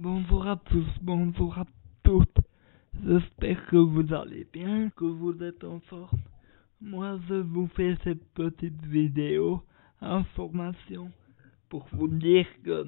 Bonjour à tous, bonjour à toutes. J'espère que vous allez bien, que vous êtes en forme. Moi, je vous fais cette petite vidéo information pour vous dire que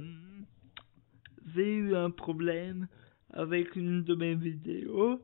j'ai eu un problème avec une de mes vidéos.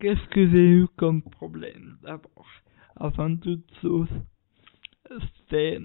Qu'est-ce que j'ai eu comme problème d'abord? Avant toute chose, c'est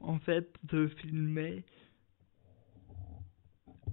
en fait de filmer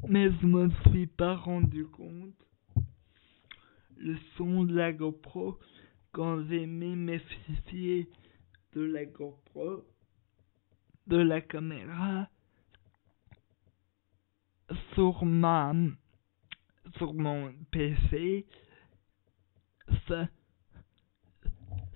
mais je me suis pas rendu compte. Le son de la GoPro quand j'ai mis mes fichiers de la GoPro de la caméra sur ma sur mon PC ça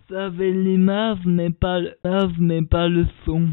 ça avait l'image mais pas mais pas le son.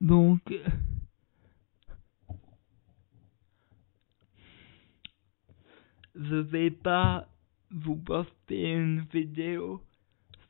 Donc je vais pas vous poster une vidéo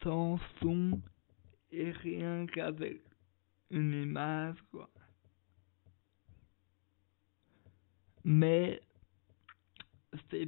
sans son et rien qu'avec une image quoi. Mais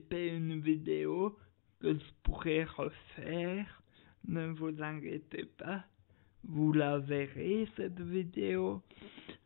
pas une vidéo que je pourrais refaire, ne vous inquiétez pas, vous la verrez cette vidéo,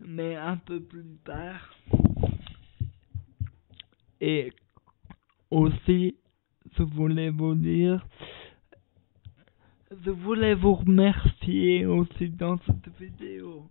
mais un peu plus tard. Et aussi, je voulais vous dire, je voulais vous remercier aussi dans cette vidéo.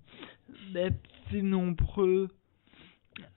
D'être si nombreux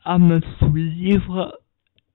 à me suivre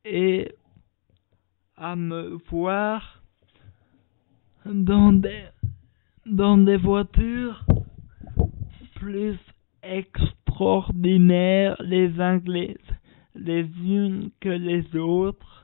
et à me voir dans des dans des voitures plus extraordinaires les les unes que les autres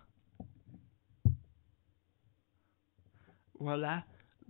Voilà,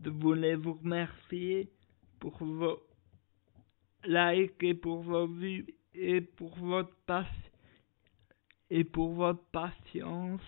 je voulais vous remercier pour vos likes et pour vos vues et pour votre patience.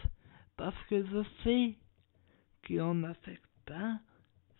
Parce que je sais qu'il y en a certains,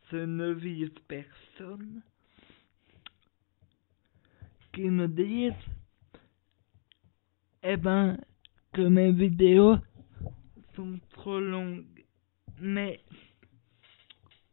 ce ne vise personne, qui me disent eh ben que mes vidéos sont trop longues. Mais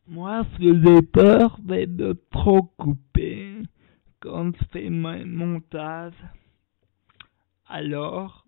moi, ce que j'ai peur, c'est de trop couper quand je fais mon montage. Alors,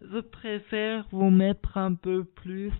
je préfère vous mettre un peu plus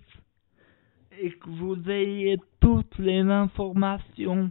et que vous ayez toutes les informations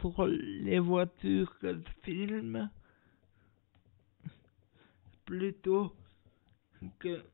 sur les voitures que je filme plutôt que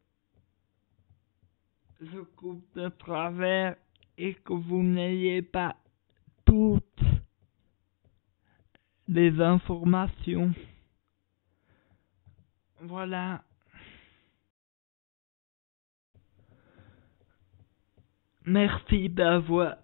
je coupe de travers et que vous n'ayez pas toutes les informations. Voilà. Merci d'avoir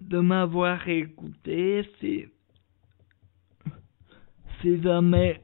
de m'avoir écouté. Si, si jamais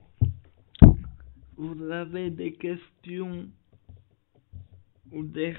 vous avez des questions ou des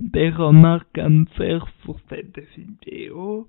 des remarques à me faire sur cette vidéo,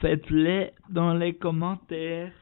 faites-les dans les commentaires.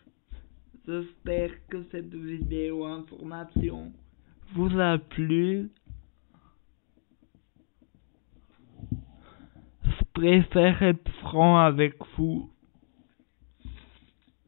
J'espère que cette vidéo information vous a plu. Je préfère être franc avec vous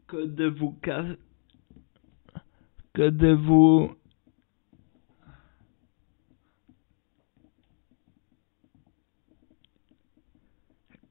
que de vous que de vous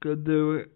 que de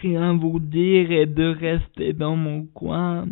rien vous dire et de rester dans mon coin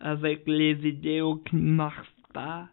avec les vidéos qui ne marchent pas.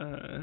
Euh,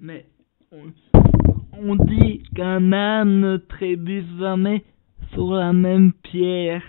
mais on, dit qu'un âne ne trébuche jamais sur la même pierre.